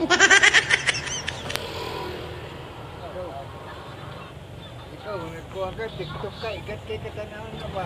Ikaw, nagkuha ka, TikTok ka, ikat kay katanawan na ba?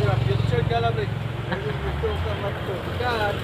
Diba, picture ka lang, nagkuha ka matutukan.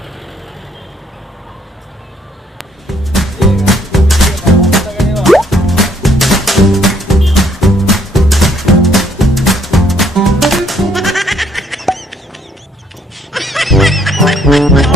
What?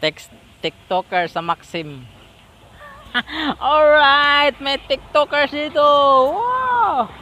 Text TikToker sa Maxim. Alright, may TikTokers dito. Wow!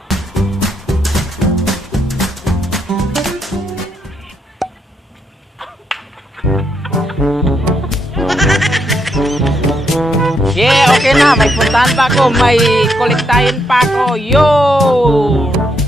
Yeah, okay na. May puntahan pa ako. May kolektahin pa ako. Yo!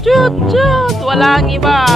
Chut, chut! Walang iba.